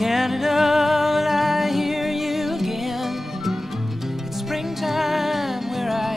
Canada, I hear you again. It's springtime where I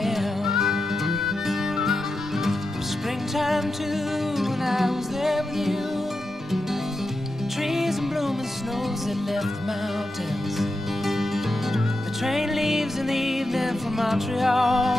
am. Springtime too, when I was there with you. Trees and blooming snows that left the mountains. The train leaves in the evening from Montreal.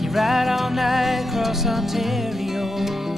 You ride all night across Ontario.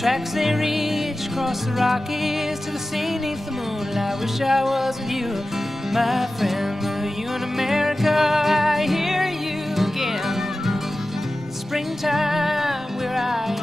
Tracks they reach across the Rockies to the sea neath the moonlight. I wish I was with you, my friend. Were you in America? I hear you again. It's springtime where I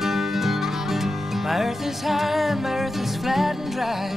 am. My earth is high, my earth is flat and dry,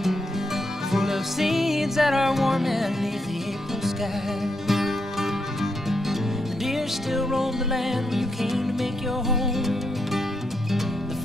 full of seeds that are warm beneath the April sky. The deer still roam the land where you came to make your home.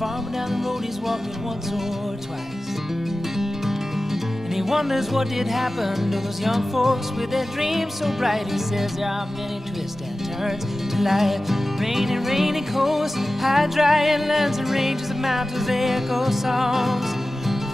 Farmer down the road, he's walked it once or twice. And he wonders what did happen to those young folks with their dreams so bright. He says there are many twists and turns to life. Rainy, rainy coast, high, dry lands and ranges of mountains, they echo songs.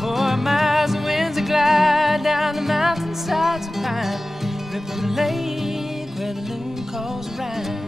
Four miles the winds that glide down the mountainsides of pine, ripple the lake where the loon calls around.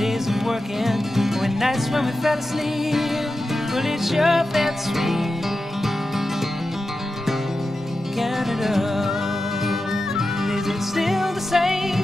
Days of working, when nights when we fell asleep, well it sure felt sweet. Canada, is it still the same?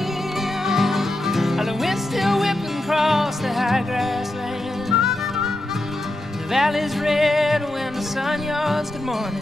Are the winds still whipping across the high grassland? The valley's red when the sun yawns good morning.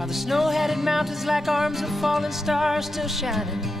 Are the snow-hatted mountains like arms of fallen stars still shining?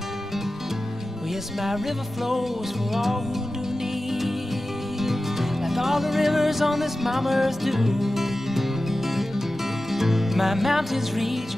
Yes, my river flows for all who do need, like all the rivers on this mama earth do. My mountains reach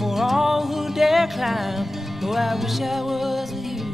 for all who dare climb. Oh, I wish I was with you.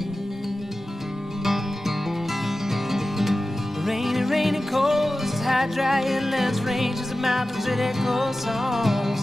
Rainy, rainy coasts, high, dry inlands, ranges of mountains that echo songs.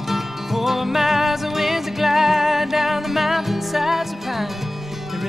For miles the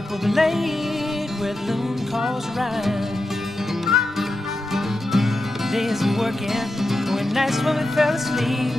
Ripple the lake where the loon calls around. Days of working, when nights when we fell asleep,